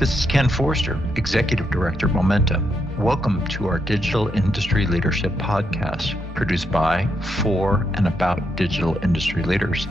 This is Ken Forster, Executive Director of Momenta. Welcome to our Digital Industry Leadership Podcast, produced by, for, and about digital industry leaders.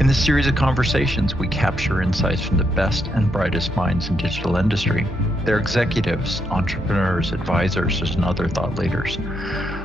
In this series of conversations, we capture insights from the best and brightest minds in digital industry. They're executives, entrepreneurs, advisors, and other thought leaders.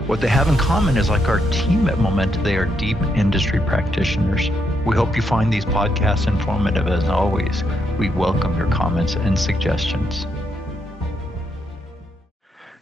What they have in common is like our team at Momenta, they are deep industry practitioners. We hope you find these podcasts informative as always. We welcome your comments and suggestions.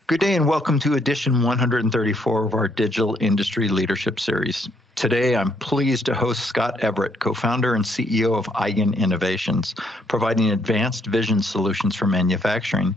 Good day and welcome to edition 134 of our Digital Industry Leadership Series. Today, I'm pleased to host Scott Everett, co founder and CEO of Eigen Innovations, providing advanced vision solutions for manufacturing.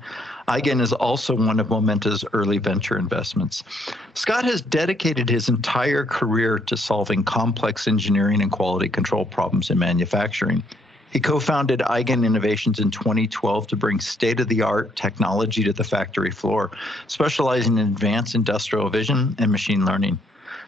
Eigen is also one of Momenta's early venture investments. Scott has dedicated his entire career to solving complex engineering and quality control problems in manufacturing. He co founded Eigen Innovations in 2012 to bring state of the art technology to the factory floor, specializing in advanced industrial vision and machine learning.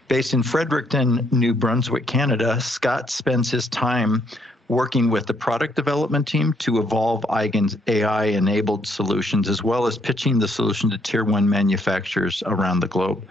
Based in Fredericton, New Brunswick, Canada, Scott spends his time working with the product development team to evolve Eigen's AI enabled solutions, as well as pitching the solution to tier one manufacturers around the globe.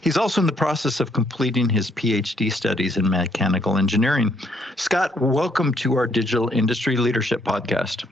He's also in the process of completing his PhD studies in mechanical engineering. Scott, welcome to our Digital Industry Leadership Podcast.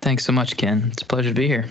Thanks so much, Ken. It's a pleasure to be here.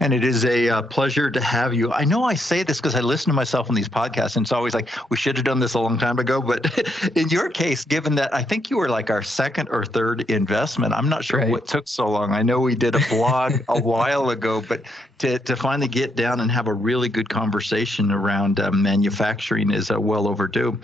And it is a uh, pleasure to have you. I know I say this because I listen to myself on these podcasts, and it's always like, we should have done this a long time ago. But in your case, given that I think you were like our second or third investment, I'm not sure right. what took so long. I know we did a blog a while ago, but to, to finally get down and have a really good conversation around uh, manufacturing is uh, well overdue.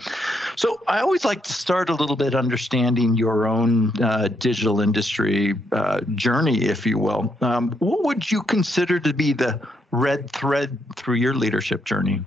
So I always like to start a little bit understanding your own uh, digital industry uh, journey, if you will. Um, what would you consider to be the red thread through your leadership journey?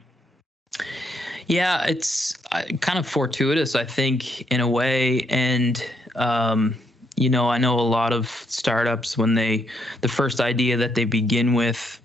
Yeah, it's uh, kind of fortuitous, I think, in a way, and. Um, you know, I know a lot of startups when they the first idea that they begin with,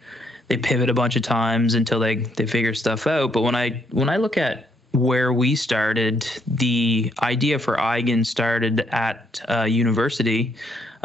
they pivot a bunch of times until they they figure stuff out. But when I when I look at where we started, the idea for Eigen started at uh, university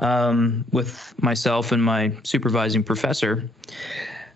um, with myself and my supervising professor.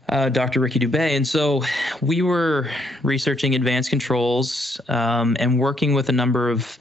Uh, Dr. Rickey Dubay. And so we were researching advanced controls um, and working with a number of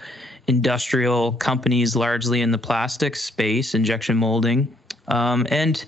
industrial companies, largely in the plastics space, injection molding. Um, and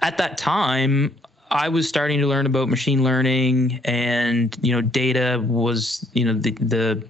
at that time, I was starting to learn about machine learning, and you know, data was you know the the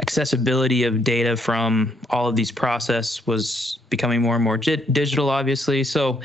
accessibility of data from all of these process was becoming more and more digital, obviously. So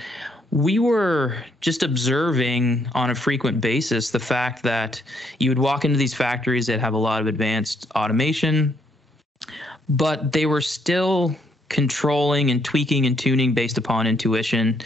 we were just observing on a frequent basis the fact that you would walk into these factories that have a lot of advanced automation but they were still controlling and tweaking and tuning based upon intuition.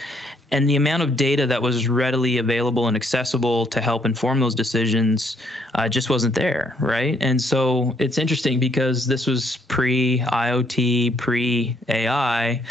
And the amount of data that was readily available and accessible to help inform those decisions uh, just wasn't there, right? And so it's interesting because this was pre IoT, pre AI.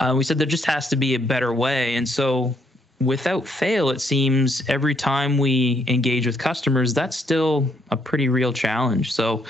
Uh, we said there just has to be a better way. And so without fail, it seems every time we engage with customers, that's still a pretty real challenge. So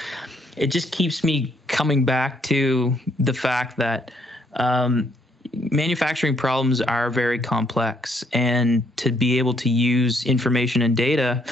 it just keeps me coming back to the fact that um, manufacturing problems are very complex. And to be able to use information and data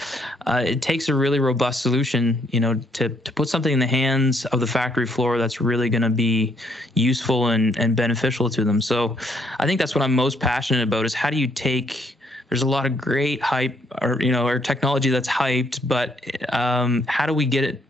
uh, it takes a really robust solution you know to, to put something in the hands of the factory floor that's really going to be useful and, and beneficial to them. So i think that's what i'm most passionate about is how do you take there's a lot of great hype or you know or technology that's hyped but um, how do we get it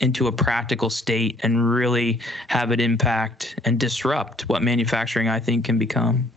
into a practical state and really have it impact and disrupt what manufacturing I think can become.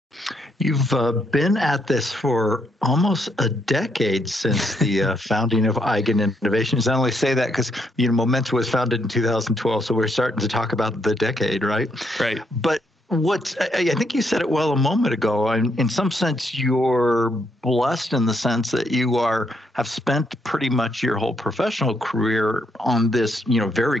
You've uh, been at this for almost a decade since the uh, founding of Eigen Innovations. I only say that because you know Momenta was founded in 2012, so we're starting to talk about the decade, right? Right. But what I, think you said it well a moment ago. In, in some sense, you're blessed in the sense that you are have spent pretty much your whole professional career on this, you know, very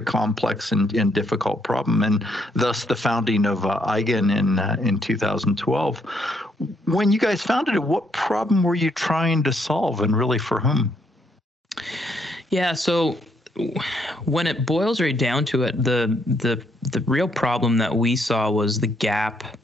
complex and, and difficult problem, and thus the founding of uh, Eigen in uh, in 2012. When you guys founded it, what problem were you trying to solve, and really for whom? Yeah, so when it boils right down to it, the the the real problem that we saw was the gap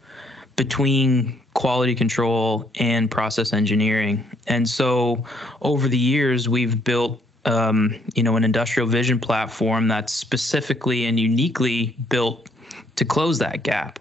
between quality control and process engineering. And so over the years, we've built um, you know an industrial vision platform that's specifically and uniquely built to close that gap.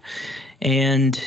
And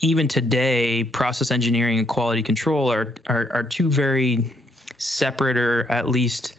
even today, process engineering and quality control are, are, are two very separate or at least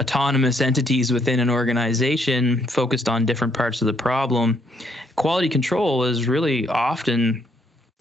autonomous entities within an organization focused on different parts of the problem. Quality control is really often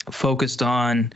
focused on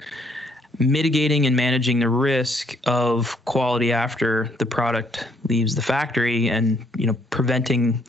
mitigating and managing the risk of quality after the product leaves the factory and you know preventing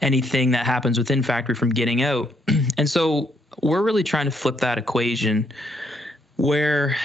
anything that happens within factory from getting out and so we're really trying to flip that equation where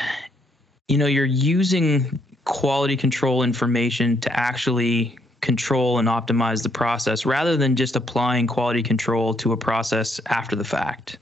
you know you're using quality control information to actually control and optimize the process rather than just applying quality control to a process after the fact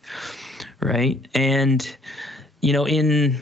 right? And you know in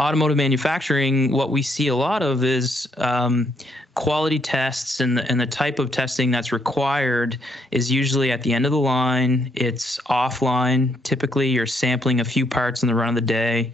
automotive manufacturing, what we see a lot of is um, quality tests and the, and the type of testing that's required is usually at the end of the line. It's offline. Typically, you're sampling a few parts in the run of the day.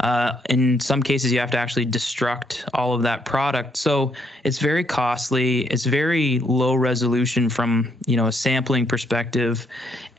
Uh, in some cases, you have to actually destruct all of that product. So it's very costly. It's very low resolution from you know a sampling perspective,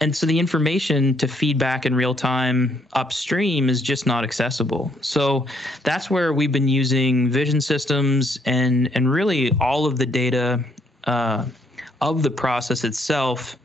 and so the information to feedback in real time upstream is just not accessible. So that's where we've been using vision systems and and really all of the data uh, of the process itself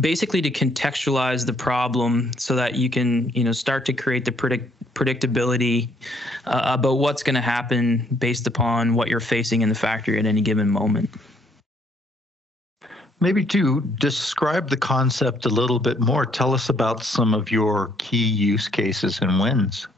basically to contextualize the problem so that you can you know start to create the predict predictability uh, about what's going to happen based upon what you're facing in the factory at any given moment Maybe to describe the concept a little bit more, tell us about some of your key use cases and wins.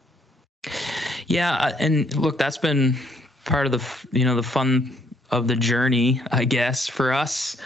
Yeah, uh, and look, that's been part of the you know the fun of the journey, I guess, for us.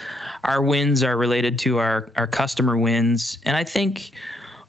Our wins are related to our our customer wins, and I think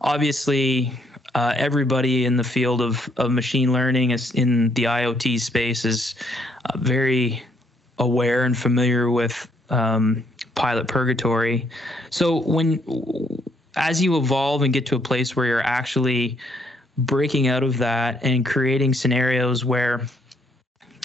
obviously uh, everybody in the field of, of machine learning is in the IoT space is uh, very aware and familiar with um, pilot purgatory. So when as you evolve and get to a place where you're actually breaking out of that and creating scenarios where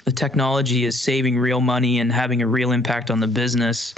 the technology is saving real money and having a real impact on the business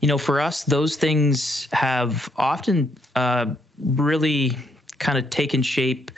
you know for us those things have often uh, really kind of taken shape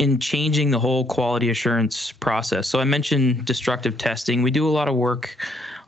in changing the whole quality assurance process so i mentioned destructive testing we do a lot of work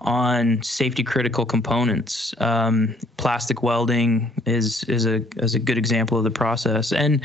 on safety critical components. Um, plastic welding is is a is a good example of the process. And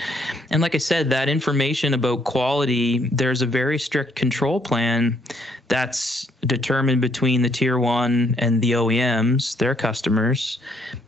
and like I said, that information about quality, there's a very strict control plan that's determined between the tier one and the OEMs, their customers.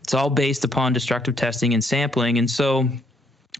It's all based upon destructive testing and sampling. And so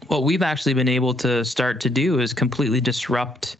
what we've actually been able to start to do is completely disrupt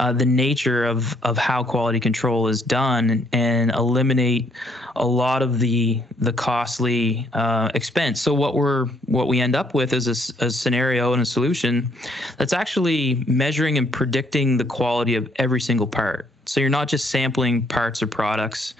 uh, the nature of of how quality control is done and eliminate a lot of the the costly uh, expense. So what we're what we end up with is a, a, scenario and a solution that's actually measuring and predicting the quality of every single part. So you're not just sampling parts or products.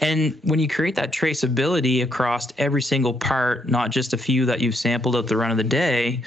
And when you create that traceability across every single part, not just a few that you've sampled at the run of the day,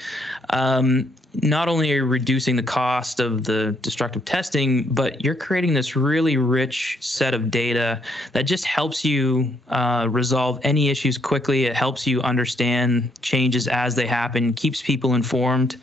um, not only are you reducing the cost of the destructive testing, but you're creating this really rich set of data that just helps you uh, resolve any issues quickly. It helps you understand changes as they happen, keeps people informed.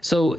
So,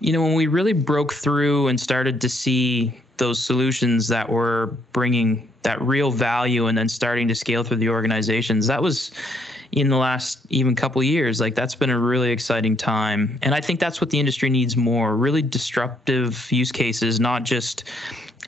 you know, when we really broke through and started to see those solutions that were bringing that real value and then starting to scale through the organizations, that was in the last even couple years. Like that's been a really exciting time, and I think that's what the industry needs more: really disruptive use cases, not just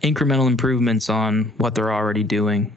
incremental improvements on what they're already doing.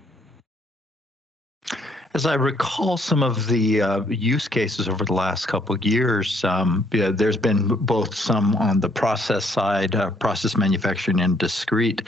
As I recall some of the uh, use cases over the last couple of years, um, yeah, there's been both some on the process side, uh, process manufacturing and discrete.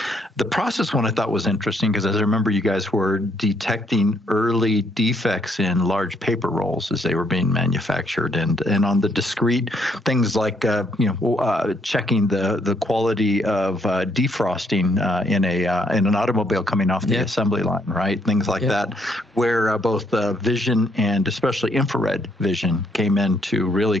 The process one I thought was interesting because as I remember you guys were detecting early defects in large paper rolls as they were being manufactured. And and on the discrete, things like uh, you know uh, checking the, the quality of uh, defrosting uh, in a in an automobile coming off the yeah. assembly line, right? Things like yeah. that, where both uh, vision and especially infrared vision came in to really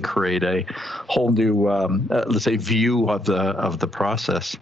create a whole new, um, uh, let's say, view of the of the process.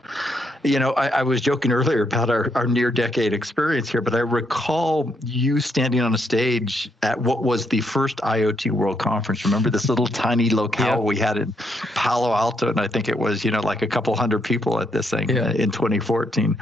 You know, I, I, was joking earlier about our, our near decade experience here, but I recall you standing on a stage at what was the first IoT World Conference. Remember this little tiny locale yeah. we had in Palo Alto, and I think it was, you know, like a couple hundred people at this thing yeah. in 2014.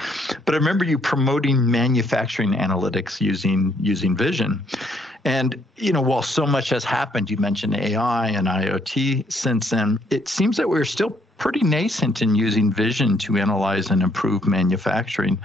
But I remember you promoting manufacturing analytics using using vision. And you know, while so much has happened, you mentioned AI and IoT since then, it seems that we're still pretty nascent in using vision to analyze and improve manufacturing.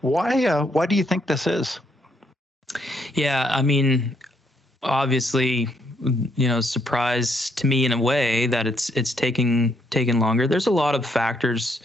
Why uh, why do you think this is? Yeah, I mean, obviously, you know, surprise to me in a way that it's it's taking taking longer. There's a lot of factors.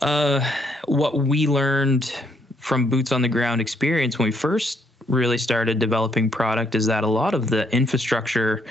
Uh, what we learned from boots on the ground experience when we first really started developing product is that a lot of the infrastructure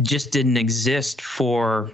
just didn't exist for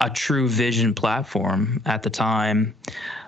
a true vision platform at the time.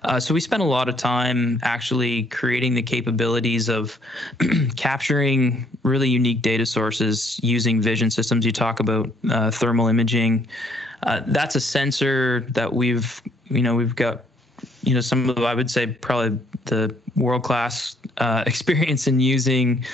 Uh, so we spent a lot of time actually creating the capabilities of capturing really unique data sources using vision systems. You talk about uh, thermal imaging. Uh, that's a sensor that we've, you know, we've got, you know, some of I would say probably the world class uh, experience in using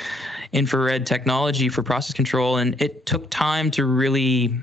infrared technology for process control, and it took time to really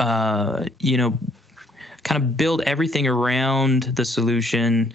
uh, you know, kind of build everything around the solution,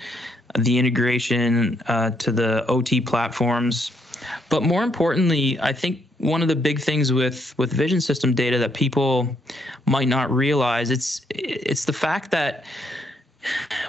the integration uh, to the OT platforms. But more importantly, I think one of the big things with with vision system data that people might not realize it's it's the fact that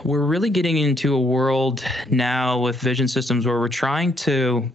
we're really getting into a world now with vision systems where we're trying to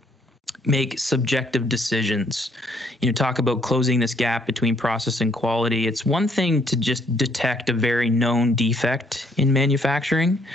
make subjective decisions. You know, talk about closing this gap between process and quality. It's one thing to just detect a very known defect in manufacturing,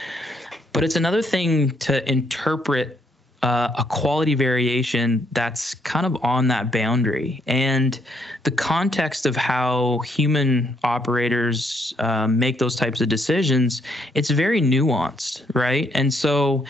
but it's another thing to interpret uh, a quality variation that's kind of on that boundary. And the context of how human operators uh, make those types of decisions, it's very nuanced, right? And so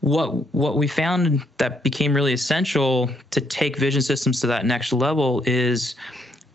what what we found that became really essential to take vision systems to that next level is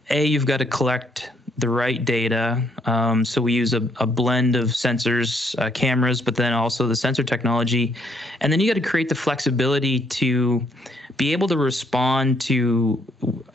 a you've got to collect the right data. Um, so we use a, a blend of sensors, uh, cameras, but then also the sensor technology, and then you got to create the flexibility to be able to respond to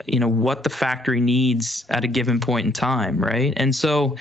you know what the factory needs at a given point in time, right? And so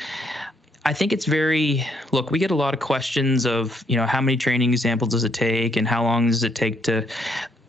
I think it's very look, we get a lot of questions of, you know, how many training examples does it take and how long does it take to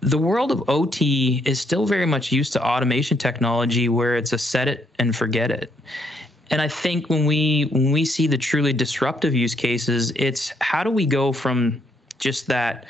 the world of OT is still very much used to automation technology where it's a set it and forget it. And I think when we when we see the truly disruptive use cases, it's how do we go from just that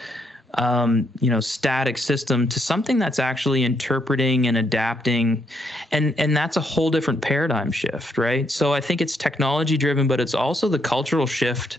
um, you know static system to something that's actually interpreting and adapting. And and that's a whole different paradigm shift right? So i think it's technology driven but it's also the cultural shift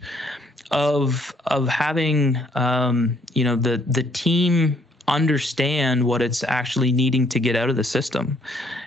of of having um, you know the the team understand what it's actually needing to get out of the system.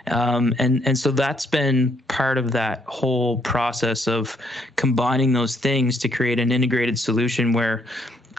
Um, and and so that's been part of that whole process of combining those things to create an integrated solution where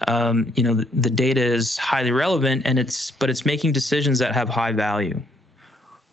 um, you know the, the data is highly relevant and it's but it's making decisions that have high value.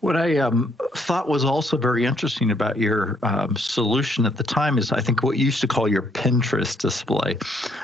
What I um, thought was also very interesting about your um, solution at the time is I think what you used to call your Pinterest display.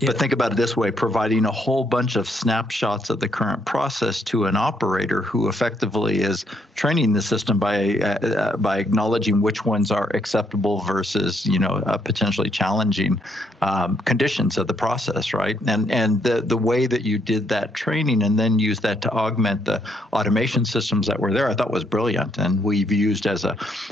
Yeah. But think about it this way providing a whole bunch of snapshots of the current process to an operator who effectively is training the system by uh, uh, by acknowledging which ones are acceptable versus you know uh, potentially challenging um, conditions of the process, right? And and the the way that you did that training and then use that to augment the automation systems that were there, I thought was brilliant brilliant, and we've used as a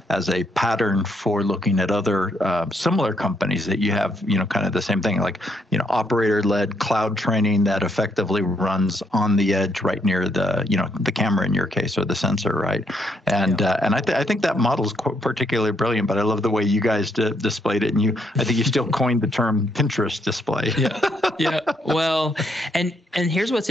as a pattern for looking at other uh, similar companies that you have, you know, kind of the same thing, like you know, operator-led cloud training that effectively runs on the edge, right near the you know the camera in your case or the sensor, right? And yeah. uh, and I, th- I think that model is particularly brilliant. But I love the way you guys d- displayed it, and you I think you still coined the term Pinterest display. yeah, yeah. Well, and and here's what's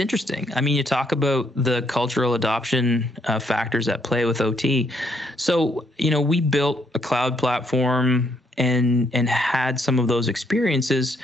interesting. I mean, you talk about the cultural adoption uh, factors at play with OT. So, you know, we built a cloud platform and and had some of those experiences.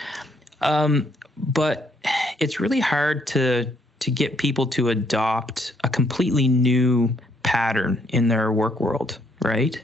Um, but it's really hard to to get people to adopt a completely new pattern in their work world, right?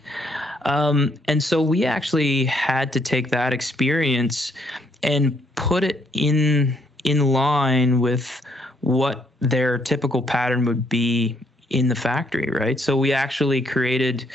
Um, and so we actually had to take that experience and put it in in line with what their typical pattern would be in the factory, right? So we actually created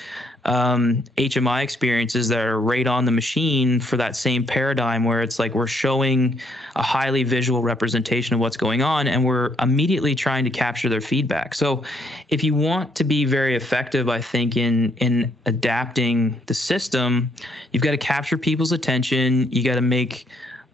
um, HMI experiences that are right on the machine for that same paradigm where it's like we're showing a highly visual representation of what's going on and we're immediately trying to capture their feedback. So if you want to be very effective, I think in in adapting the system, you've got to capture people's attention. You got to make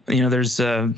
you know there's uh,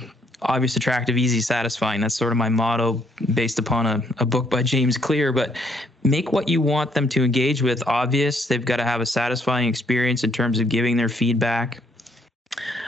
obvious, attractive, easy, satisfying. That's sort of my motto based upon a, a book by James Clear. But make what you want them to engage with obvious. They've got to have a satisfying experience in terms of giving their feedback.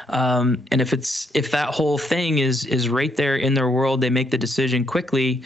Um, and if it's if that whole thing is is right there in their world, they make the decision quickly.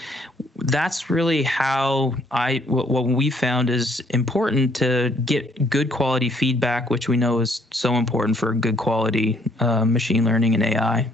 That's really how I what, what we found is important to get good quality feedback, which we know is so important for good quality uh, machine learning and AI.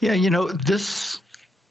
Yeah, you know, this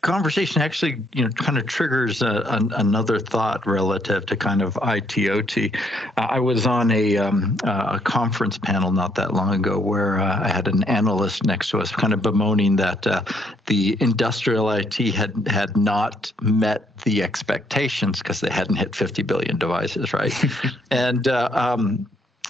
conversation actually, you know, kind of triggers a, a, another thought relative to kind of ITOT. Uh, I was on a, um, uh, a conference panel not that long ago where uh, I had an analyst next to us, kind of bemoaning that uh, the industrial IoT had had not met the expectations because they hadn't hit 50 billion devices, right? and uh, um,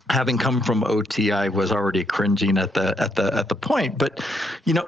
having come from OT, I was already cringing at the at the at the point. But you know,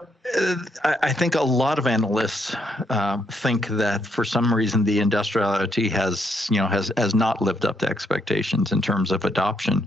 I think a lot of analysts uh, think that for some reason the industrial IoT has, you know, has has not lived up to expectations in terms of adoption.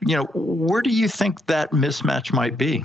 You know, where do you think that mismatch might be?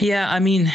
Yeah, I mean,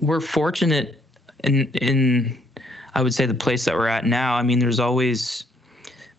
we're fortunate in in I would say the place that we're at now. I mean, there's always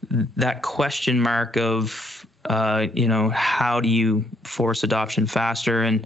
that question mark of uh, you know how do you force adoption faster? And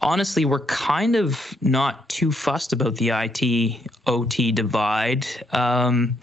honestly we're kind of not too fussed about the IT OT divide. Um,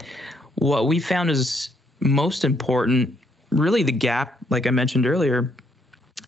what we found is most important really the gap like I mentioned earlier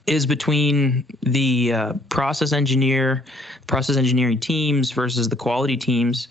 is between the uh, process engineer process engineering teams versus the quality teams.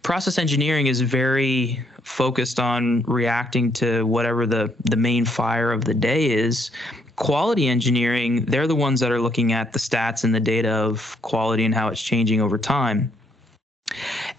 Process engineering is very focused on reacting to whatever the the main fire of the day is quality engineering they're the ones that are looking at the stats and the data of quality and how it's changing over time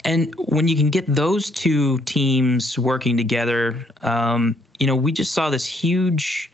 and when you can get those two teams working together um, you know we just saw this huge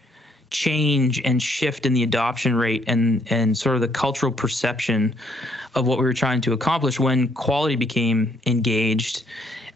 change and shift in the adoption rate and and sort of the cultural perception of what we were trying to accomplish when quality became engaged.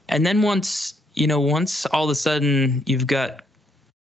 And then once you know, once all of a sudden you've got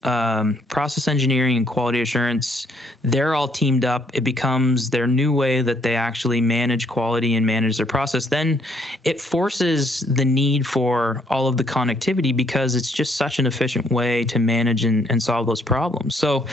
um, process engineering and quality assurance, they're all teamed up. It becomes their new way that they actually manage quality and manage their process. Then it forces the need for all of the connectivity because it's just such an efficient way to manage and, and solve those problems. So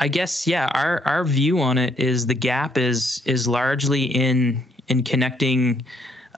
I guess yeah, our our view on it is the gap is is largely in in connecting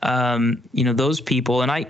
um, you know those people and I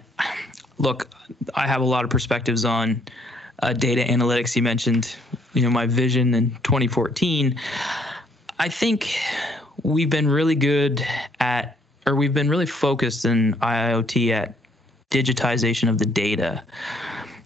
look I have a lot of perspectives on uh, data analytics. You mentioned, you know, my vision in 2014. I think we've been really good at, or we've been really focused in IoT at digitization of the data,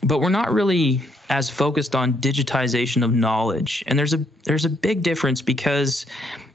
but we're not really as focused on digitization of knowledge. And there's a there's a big difference because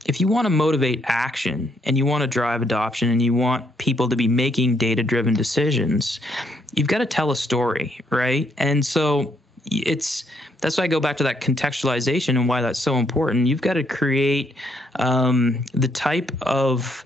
if you want to motivate action and you want to drive adoption and you want people to be making data driven decisions, you've got to tell a story, right? And so it's that's why I go back to that contextualization and why that's so important. You've got to create um, the type of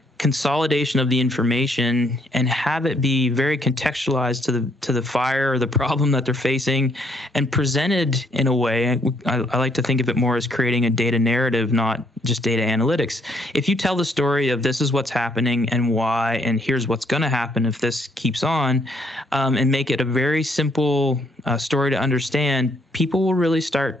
consolidation of the information and have it be very contextualized to the to the fire or the problem that they're facing and presented in a way I, I, like to think of it more as creating a data narrative not just data analytics. If you tell the story of this is what's happening and why and here's what's going to happen if this keeps on um, and make it a very simple uh, story to understand people will really start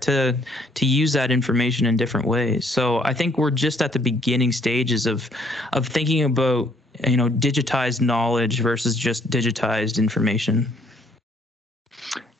to to use that information in different ways. So i think we're just at the beginning stages of of thinking thinking about you know digitized knowledge versus just digitized information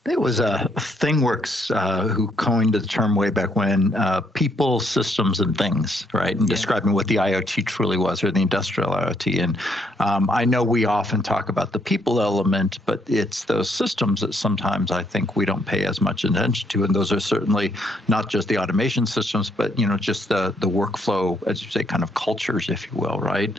it was uh, ThingWorx uh, who coined the term way back when uh, people, systems, and things, right? And yeah. describing what the IoT truly was or the industrial IoT. And um, I know we often talk about the people element, but it's those systems that sometimes I think we don't pay as much attention to. And those are certainly not just the automation systems, but you know, just the the workflow, as you say, kind of cultures, if you will, right?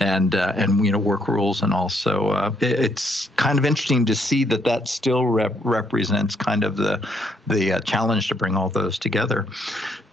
And uh, and you know, work rules, and also uh, it's kind of interesting to see that that still rep- represents kind of the the uh, challenge to bring all those together.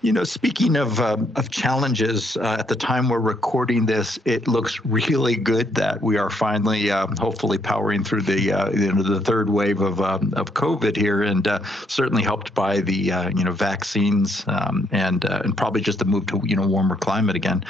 You know, speaking of um, of challenges, uh, at the time we're recording this, it looks really good that we are finally, um, hopefully, powering through the uh, you know the third wave of um, of COVID here, and uh, certainly helped by the uh, you know vaccines um, and uh, and probably just the move to you know warmer climate again.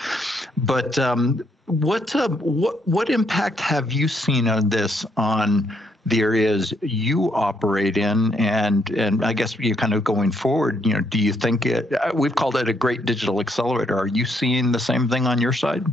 But um, what what what impact have you seen on this on the areas you operate in and and I guess you kind of going forward you know do you think it uh, we've called it a great digital accelerator. Are you seeing the same thing on your side?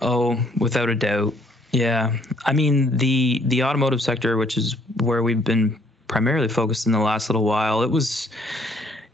Oh without a doubt. Yeah. I mean the the automotive sector which is where we've been primarily focused in the last little while it was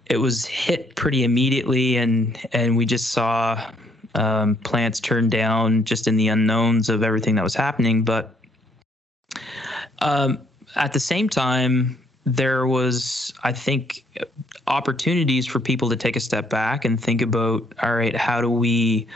it was hit pretty immediately and and we just saw um, plants turned down just in the unknowns of everything that was happening. But um, at the same time, there was, I think, opportunities for people to take a step back and think about, all right, how do we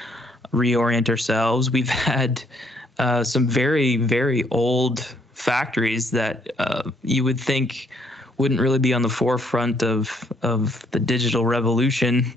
reorient ourselves? We've had uh, some very, very old factories that uh, you would think wouldn't really be on the forefront of of the digital revolution,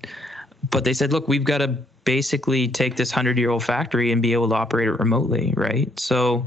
but they said, look, we've got to basically take this hundred year old factory and be able to operate it remotely, right? So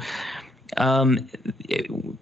um,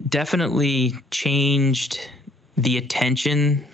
definitely changed the attention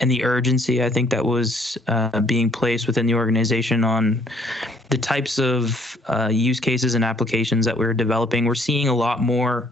and the urgency I think that was uh, being placed within the organization on the types of uh, use cases and applications that we are developing. We're seeing a lot more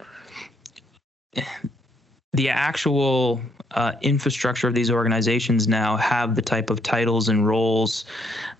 the actual uh, infrastructure of these organizations now have the type of titles and roles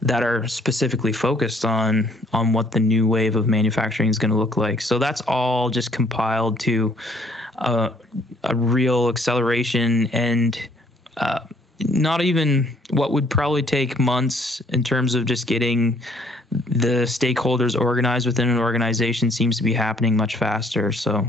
that are specifically focused on on what the new wave of manufacturing is going to look like. So that's all just compiled to uh, a real acceleration and uh, not even what would probably take months in terms of just getting the stakeholders organized within an organization seems to be happening much faster. So,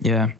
yeah.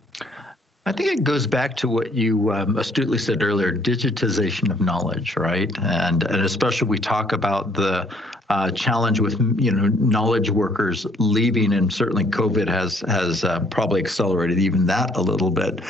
I think it goes back to what you um, astutely said earlier digitization of knowledge, right? And, and especially we talk about the uh, challenge with you know knowledge workers leaving, and certainly COVID has has uh, probably accelerated even that a little bit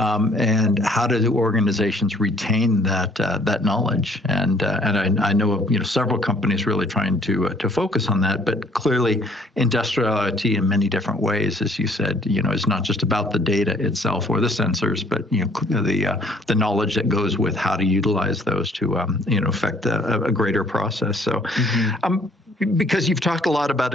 um, and how do organizations retain that uh, that knowledge? And uh, and I, I, know you know several companies really trying to uh, to focus on that, but clearly industrial IoT in many different ways, as you said, you know, is not just about the data itself or the sensors, but you know the uh, the knowledge that goes with how to utilize those to um, you know affect a, a greater process. So. Mm-hmm. Um, because you've talked a lot about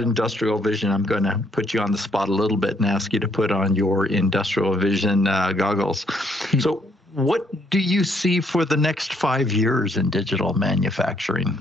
industrial vision, I'm going to put you on the spot a little bit and ask you to put on your industrial vision uh, goggles. Hmm. so, what do you see for the next five years in digital manufacturing?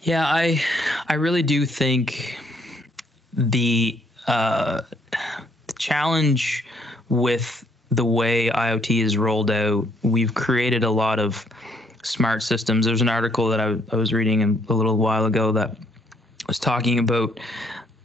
Yeah, I, I really do think the, uh, the challenge with the way IoT is rolled out, we've created a lot of smart systems. There's an article that I, I was reading a little while ago that was talking about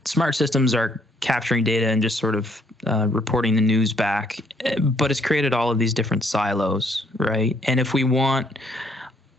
smart systems are capturing data and just sort of uh, reporting the news back, but it's created all of these different silos, right? And if we want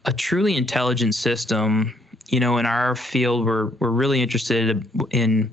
a truly intelligent system, you know, in our field, we're we're really interested in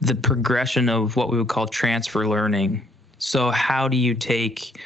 the progression of what we would call transfer learning. So how do you take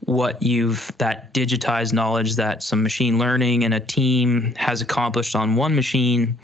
what you've that digitized knowledge that some machine learning and a team has accomplished on one machine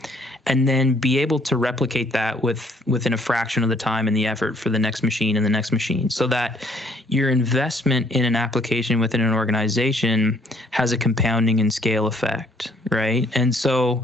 and then be able to replicate that with within a fraction of the time and the effort for the next machine and the next machine. So that your investment in an application within an organization has a compounding and scale effect right? And so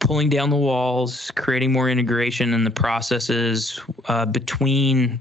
pulling down the walls creating more integration in the processes uh, between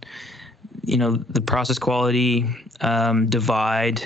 you know the process quality um, divide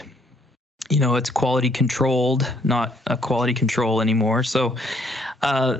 you know it's quality controlled not a quality control anymore so uh,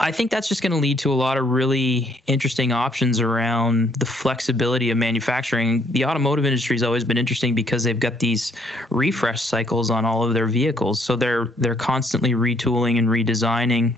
I think that's just going to lead to a lot of really interesting options around the flexibility of manufacturing. The automotive industry has always been interesting because they've got these refresh cycles on all of their vehicles, so they're they're constantly retooling and redesigning.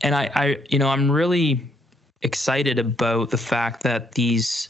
And I, I you know, I'm really excited about the fact that these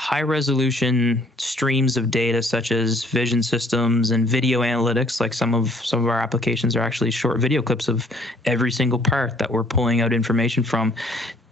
high resolution streams of data such as vision systems and video analytics like some of some of our applications are actually short video clips of every single part that we're pulling out information from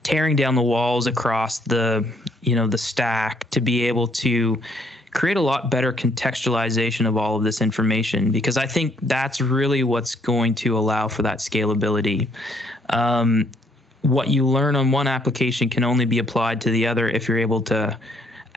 tearing down the walls across the you know the stack to be able to create a lot better contextualization of all of this information because I think that's really what's going to allow for that scalability. Um, what you learn on one application can only be applied to the other if you're able to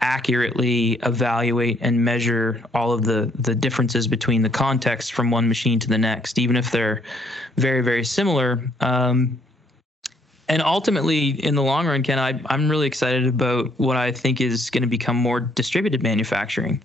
accurately evaluate and measure all of the the differences between the context from one machine to the next, even if they're very very similar. Um, and ultimately, in the long run, Ken, I, I'm really excited about what I think is going to become more distributed manufacturing.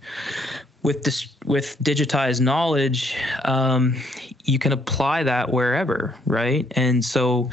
With this, with digitized knowledge, um, you can apply that wherever, right? And so,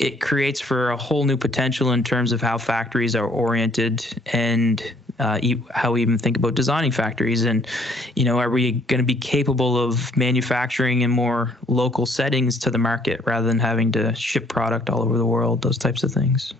it creates for a whole new potential in terms of how factories are oriented and uh, how we even think about designing factories. And you know are we going to be capable of manufacturing in more local settings to the market rather than having to ship product all over the world those types of things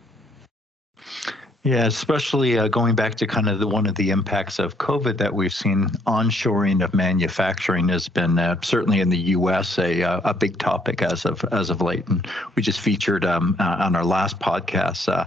yeah, especially uh, going back to kind of the, one of the impacts of COVID that we've seen, onshoring of manufacturing has been uh, certainly in the U.S. a uh, a big topic as of as of late, and we just featured um, uh, on our last podcast uh,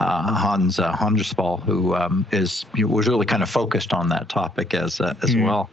uh, Hans uh, who um, is was really kind of focused on that topic as as mm. well.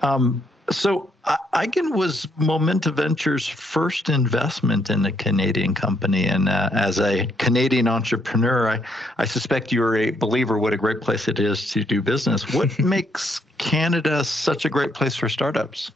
Um, so Eigen was Momenta Ventures' first investment in a Canadian company, and uh, as a Canadian entrepreneur, I, I suspect you're a believer what a great place it is to do business. What makes Canada such a great place for startups?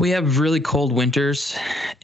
We have really cold winters,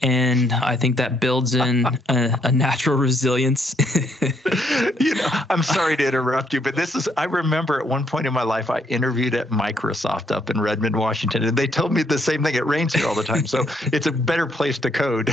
and I think that builds in a, a natural resilience. you know, I'm sorry to interrupt you, but this is, I remember at one point in my life, I interviewed at Microsoft up in Redmond, Washington, and they told me the same thing. It rains here all the time. So it's a better place to code.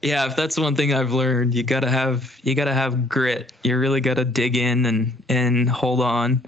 yeah, if that's one thing I've learned, you gotta have you gotta have grit. You really gotta dig in and and hold on.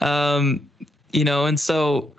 Um, you know, and so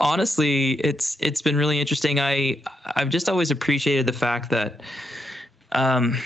honestly, it's it's been really interesting. I I've just always appreciated the fact that um,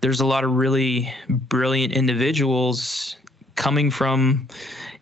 there's a lot of really brilliant individuals coming from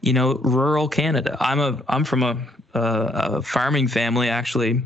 you know rural Canada. I'm a I'm from a, a, a farming family actually,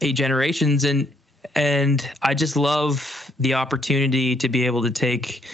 eight generations, and and I just love the opportunity to be able to take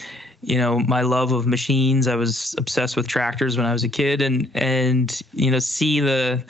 you know my love of machines. I was obsessed with tractors when i was a kid and and you know see the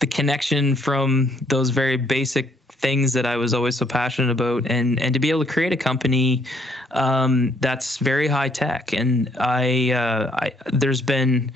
the connection from those very basic things that i was always so passionate about and and to be able to create a company um, that's very high tech. And i uh, i there's been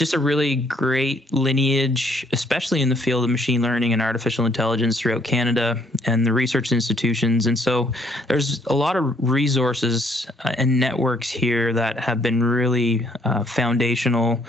just a really great lineage, especially in the field of machine learning and artificial intelligence throughout Canada and the research institutions. And so there's a lot of resources uh, and networks here that have been really uh, foundational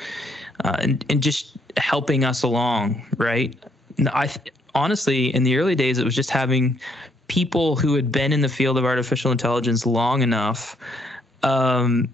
uh, and, just helping us along, right? I honestly, in the early days, it was just having people who had been in the field of artificial intelligence long enough um,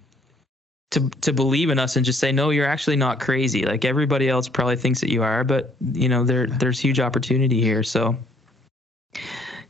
to to believe in us and just say no you're actually not crazy like everybody else probably thinks that you are but you know there there's huge opportunity here so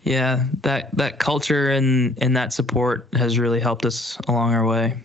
yeah that that culture and and that support has really helped us along our way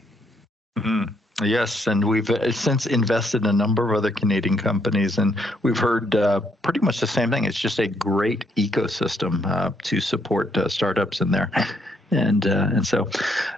mm-hmm. Yes, and we've uh, since invested in a number of other Canadian companies, and we've heard uh, pretty much the same thing. It's just a great ecosystem uh, to support uh, startups in there and uh, and so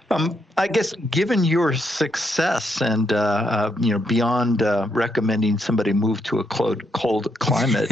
um, I guess given your success and uh, uh, you know beyond uh, recommending somebody move to a cold cold climate,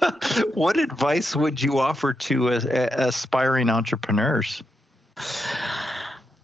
what advice would you offer to aspiring entrepreneurs?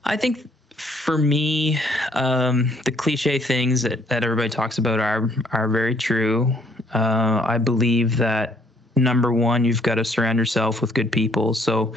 I think for me, um, the cliche things that, that everybody talks about are are very true. Uh, I believe that number one, you've got to surround yourself with good people. So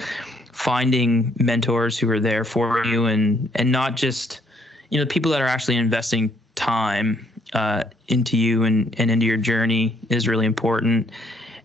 finding mentors who are there for you and and not just you know people that are actually investing time uh, into you and, and into your journey is really important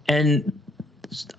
and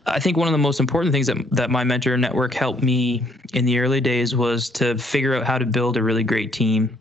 I think one of the most important things that that my mentor network helped me in the early days was to figure out how to build a really great team.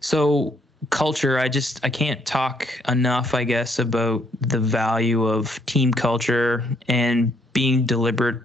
So culture, I just I can't talk enough, I guess, about the value of team culture and being deliberate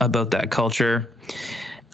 about that culture.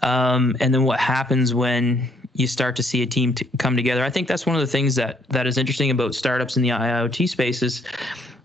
Um, and then what happens when you start to see a team come together. I think that's one of the things that that is interesting about startups in the IoT space is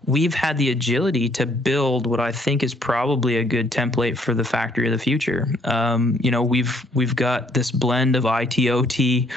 we've had the agility to build what I think is probably a good template for the factory of the future. Um, you know, we've we've got this blend of IT, OT,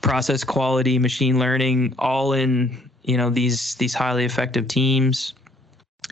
process quality, machine learning, all in you know these these highly effective teams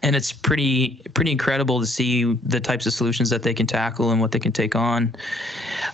and it's pretty pretty incredible to see the types of solutions that they can tackle and what they can take on.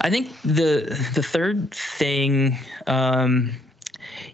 I think the the third thing um,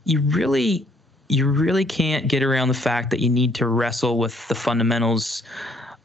you really you really can't get around the fact that you need to wrestle with the fundamentals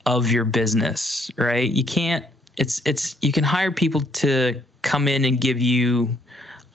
of your business, right? You can't. It's it's you can hire people to come in and give you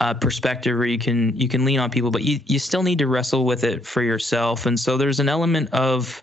a perspective where you can you can lean on people, but you you still need to wrestle with it for yourself. And so there's an element of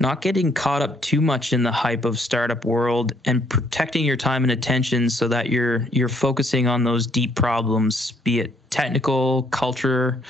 not getting caught up too much in the hype of startup world and protecting your time and attention so that you're you're focusing on those deep problems be it technical culture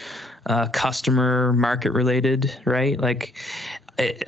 uh, customer market related right? Like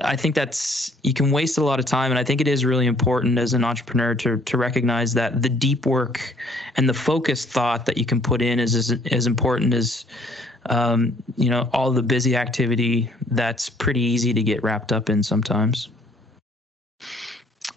I think that's you can waste a lot of time, and I think it is really important as an entrepreneur to to recognize that the deep work and the focused thought that you can put in is as, as important as um, you know, all the busy activity that's pretty easy to get wrapped up in sometimes.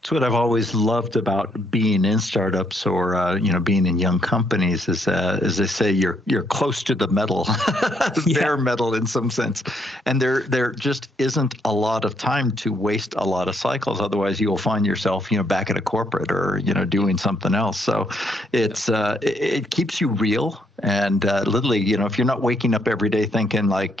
It's what I've always loved about being in startups or uh, you know being in young companies is uh, as they say you're you're close to the metal, yeah. bare metal in some sense, and there there just isn't a lot of time to waste a lot of cycles. Otherwise, you will find yourself you know back at a corporate or you know doing something else. So it's uh, it, it keeps you real and uh, literally, you know, if you're not waking up every day thinking like,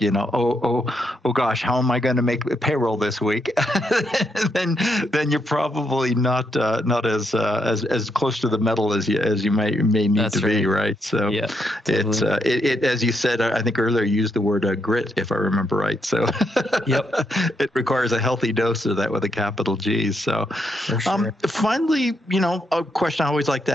you know, oh, oh, oh gosh, how am I going to make payroll this week? then, then you're probably not uh, not as uh, as as close to the metal as you as you may may need That's to right. be, right? So, yeah, totally. it's uh, it, it, as you said, I think earlier you used the word uh, grit, if I remember right. So, yep, it requires a healthy dose of that with a capital G. So, um, sure. um, finally, you know, a question I always like to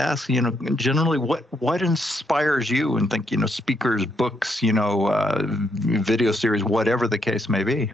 ask, you know, generally, what what inspires you? And think, you know, speakers, books, you know, uh, video series, whatever the case may be.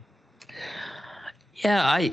Yeah, I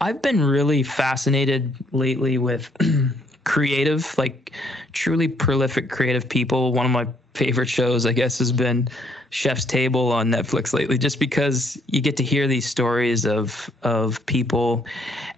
I've been really fascinated lately with creative, like truly prolific creative people. One of my favorite shows, I guess, has been Chef's Table on Netflix lately, just because you get to hear these stories of of people,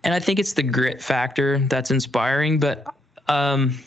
and I think it's the grit factor that's inspiring. But um,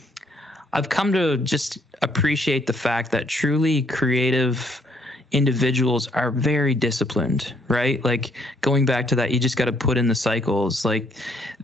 I've come to just appreciate the fact that truly creative individuals are very disciplined right? Like going back to that you just got to put in the cycles. Like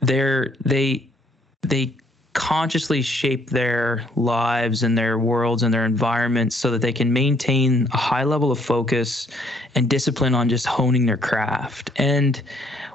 they're they they consciously shape their lives and their worlds and their environments so that they can maintain a high level of focus and discipline on just honing their craft. And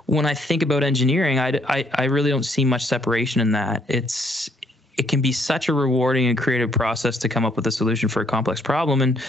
when I think about engineering, I, I, I really don't see much separation in that. It's it can be such a rewarding and creative process to come up with a solution for a complex problem. And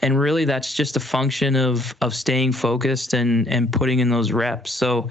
and really that's just a function of of staying focused and and putting in those reps. So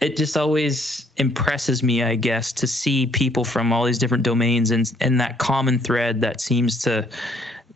it just always impresses me i guess to see people from all these different domains and and that common thread that seems to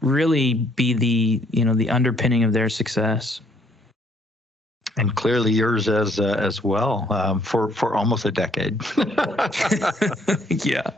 really be the you know the underpinning of their success and clearly yours as uh, as well um, for for almost a decade. yeah.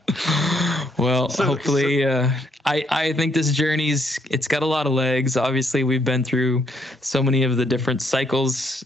Well, so, hopefully, so, uh, I I think this journey's it's got a lot of legs. Obviously, we've been through so many of the different cycles,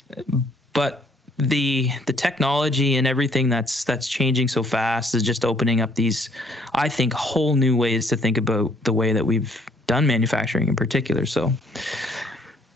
but the the technology and everything that's that's changing so fast is just opening up these, I think, whole new ways to think about the way that we've done manufacturing in particular. So.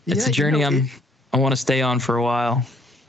It's yeah, a journey you know, I'm I want to stay on for a while.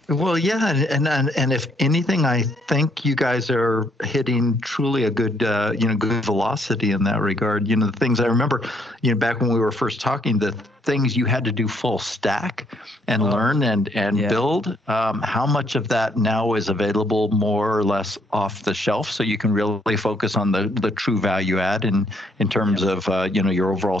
Well, yeah, and, and and if anything, I think you guys are hitting truly a good, uh, you know, good velocity in that regard. You know, the things I remember, you know, back when we were first talking, the things you had to do full stack and oh, learn and and yeah. build. Um, how much of that now is available more or less off the shelf, so you can really focus on the the true value add in in terms yeah. of uh, you know your overall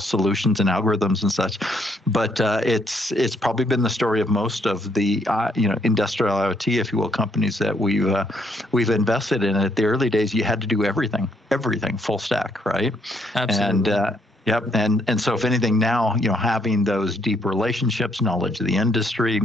solutions and algorithms and such. But uh, it's it's probably been the story of most of the uh, you know industrial IoT, if you will, companies that we've uh, we've invested in. At the early days, you had to do everything, everything, full stack, right? Absolutely. And uh, Yep, and and so if anything, now you know having those deep relationships, knowledge of the industry,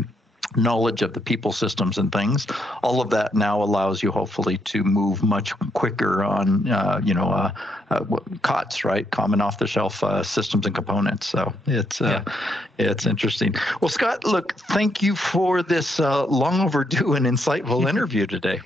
knowledge of the people systems and things all of that now allows you hopefully to move much quicker on uh, you know uh, uh, cots right? Common off the shelf uh, systems and components. So it's uh, yeah. it's interesting. Well scott look thank you for this uh, long overdue and insightful interview today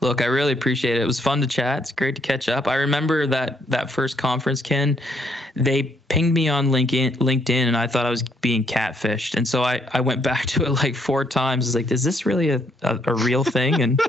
Look, I really appreciate it. It was fun to chat. It's great to catch up. I remember that that first conference, Ken. They pinged me on LinkedIn, LinkedIn, and I thought I was being catfished. And so I, I went back to it like four times. I was like, "Is this really a, a, a real thing?" And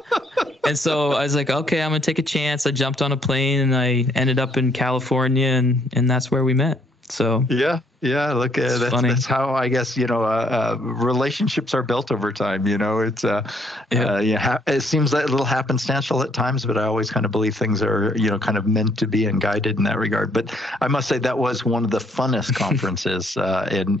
and so I was like, "Okay, I'm gonna take a chance." I jumped on a plane and I ended up in California, and and that's where we met. So yeah, yeah. Look, uh, that's funny. that's how I guess you know uh, uh, relationships are built over time. You know, it's uh, yeah. Uh, yeah. Ha- it seems like a little happenstantial at times, but I always kind of believe things are you know kind of meant to be and guided in that regard. But I must say that was one of the funnest conferences uh, in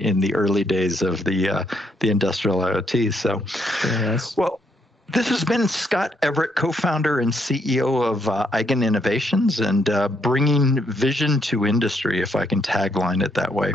in the early days of the uh, the industrial IoT. So, yes. well. This has been Scott Everett, co founder and CEO of uh, Eigen Innovations, and uh, bringing vision to industry, if I can tagline it that way.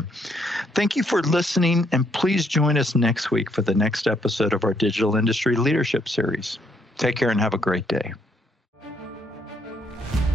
Thank you for listening, and please join us next week for the next episode of our Digital Industry Leadership Series. Take care and have a great day.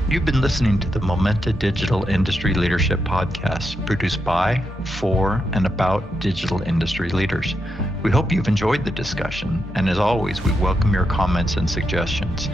You've been listening to the Momenta Digital Industry Leadership Podcast, produced by, for, and about digital industry leaders. We hope you've enjoyed the discussion, and as always, we welcome your comments and suggestions.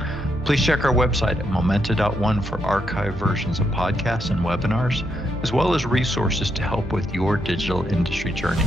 Please check our website at momenta.one for archive versions of podcasts and webinars, as well as resources to help with your digital industry journey.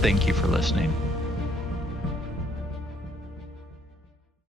Thank you for listening.